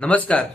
નમસ્કાર.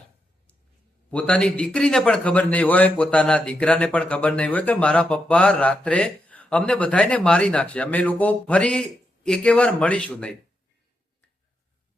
પોતાની દીકરીને પણ ખબર નહીં હોય, પોતાના દીકરાને પણ ખબર નહીં હોય કે મારા પપ્પા રાત્રે અમને બધાને મારી નાખશે. અમે લોકો ફરી એકે વાર મળીશું નહીં.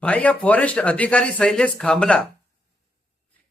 ભાઈ, આ ફોરેસ્ટ અધિકારી શૈલેષ ખાંભલા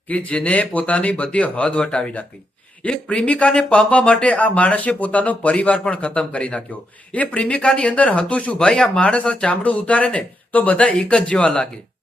કે જેને પોતાની બધી હદ વટાવી નાખી. એક પ્રેમિકાને પામવા માટે આ માણસે પોતાનો પરિવાર પણ ખતમ કરી નાખ્યો. એ પ્રેમિકાની અંદર હતું શું? ભાઈ, આ માણસ આ ચામડું ઉતારે ને તો બધા એક જ જેવા લાગે.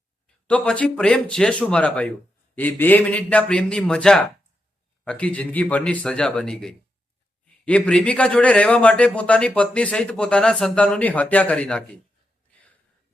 તો પછી પ્રેમ છે શું મારા ભાઈઓ? એ બે મિનિટના પ્રેમની મજા આખી જિંદગી ભરની સજા બની ગઈ. એ પ્રેમિકા જોડે રહેવા માટે પોતાની પત્ની સહિત પોતાના સંતાનોની હત્યા કરી નાખી.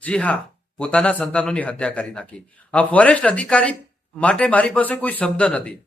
જી હા, પોતાના સંતાનોની હત્યા કરી નાખી. આ ફોરેસ્ટ અધિકારી માટે મારી પાસે કોઈ શબ્દ નથી.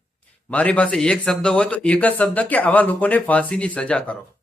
મારી પાસે એક શબ્દ હોય તો એક જ શબ્દ કે આવા લોકોને ફાંસીની સજા કરો.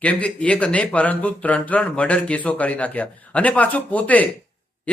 કેમ કે એક નહીં, પરંતુ ત્રણ ત્રણ મર્ડર કેસો કરી નાખ્યા. અને પાછું પોતે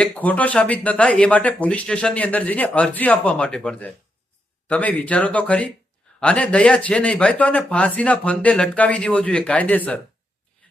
એક ખોટો સાબિત ન થાય, એ માટે પોલીસ સ્ટેશનની અંદર જઈને અરજી આપવા માટે પણ જાય. તમે વિચારો તો ખરી. આને દયા છે નહીં ભાઈ, તો આને ફાંસીના ફંદે લટકાવી દેવો જોઈએ, કાયદેસર.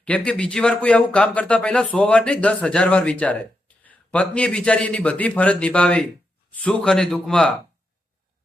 કેમ કે બીજી વાર કોઈ આવું કામ કરતા પહેલા સો વાર નહીં, દસ હજાર વાર વિચારે. પત્નીએ બિચારી એની બધી ફરજ નિભાવી, સુખ અને દુઃખમાં.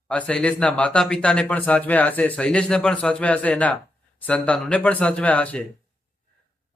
આ શૈલેષના માતા પિતાને પણ સાચવ્યા હશે, શૈલેષને પણ સાચવ્યા હશે, એના સંતાનોને પણ સાચવ્યા હશે.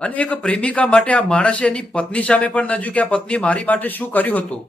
અને એક પ્રેમિકા માટે આ માણસે એની પત્ની સામે પણ ન જોયું કે આ પત્ની મારી માટે શું કર્યું હતું?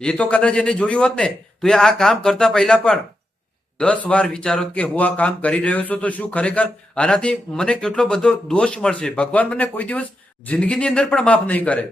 એ તો કદાચ એને જોયું હોત ને, તો એ આ કામ કરતા પહેલા પણ દસ વાર વિચારો કે હું આ કામ કરી રહ્યો છું તો શું ખરેખર આનાથી મને કેટલો બધો દોષ મળશે? ભગવાન મને કોઈ દિવસ જિંદગીની અંદર પણ માફ નહીં કરે.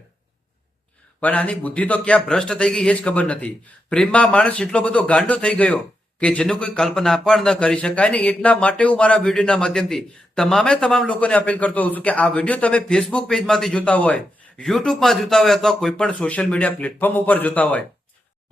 પણ આની બુદ્ધિ તો ક્યાં ભ્રષ્ટ થઈ ગઈ એ જ ખબર નથી. પ્રેમમાં માણસ એટલો બધો ગાંડો થઈ ગયો કે જેનું કોઈ કલ્પના પણ ન કરી શકાય ને એટલા માટે હું મારા વિડીયોના માધ્યમથી તમામે તમામ લોકોને અપીલ કરતો હોઉં છું કે આ વીડિયો તમે ફેસબુક પેજમાંથી જોતા હોય યુટ્યુબમાં જોતા હોય અથવા કોઈ પણ સોશિયલ મીડિયા પ્લેટફોર્મ ઉપર જોતા હોય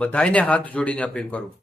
બધાને હાથ જોડીને અપીલ કરું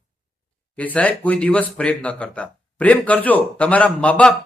કે સાહેબ, કોઈ દિવસ પ્રેમ ન કરતા. પ્રેમ કરજો. તમારા મા બાપ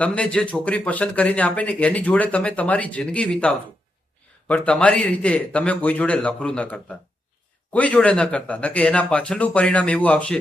તમને જે છોકરી પસંદ કરીને આપે ને એની જોડે તમે તમારી જિંદગી વિતાવજો. પણ તમારી રીતે તમે કોઈ જોડે લફરું ન કરતા. કોઈ જોડે ન કરતા. ન કે એના પાછળનું પરિણામ એવું આવશે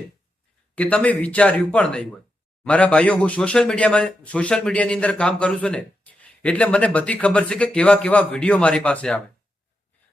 કે તમે વિચાર્યું પણ નહીં હોય. મારા ભાઈઓ, હું સોશિયલ મીડિયામાં સોશિયલ મીડિયાની અંદર કામ કરું છું ને, એટલે મને બધી ખબર છે કે કેવા કેવા વીડિયો મારી પાસે આવે.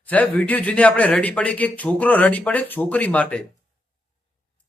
સાહેબ, વીડિયો જોઈને આપણે રડી પડે કે એક છોકરો રડી પડે છોકરી માટે?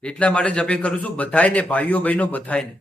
એટલા માટે જ અપીલ કરું છું, બધાયને, ભાઈઓ, બહેનો, બધાયને,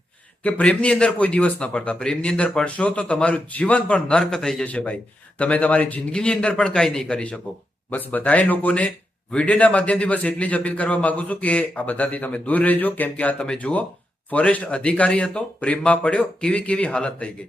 કે પ્રેમની અંદર કોઈ દિવસ ન પડતા. પ્રેમની અંદર પડશો તો તમારું જીવન પણ નર્ક થઈ જશે ભાઈ. તમે તમારી જિંદગીની અંદર પણ કાંઈ નહીં કરી શકો. બસ બધાએ લોકોને વિડીયોના માધ્યમથી બસ એટલી જ અપીલ કરવા માંગુ છું કે આ બધાથી તમે દૂર રહેજો. કેમ કે આ તમે જુઓ, ફોરેસ્ટ અધિકારી હતો, પ્રેમમાં પડ્યો, કેવી કેવી હાલત થઈ ગઈ.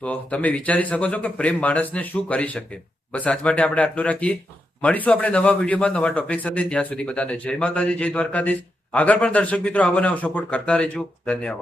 તો તમે વિચારી શકો છો કે પ્રેમ માણસને શું કરી શકે. બસ આજ માટે આપણે આટલું રાખીએ. મળીશું આપણે નવા વિડીયોમાં, નવા ટોપિક સાથે. ત્યાં સુધી બધાને જય માતાજી, જય દ્વારકાધીશ. આગળ પણ દર્શક મિત્રો આવો સપોર્ટ કરતા રહેજો. ધન્યવાદ.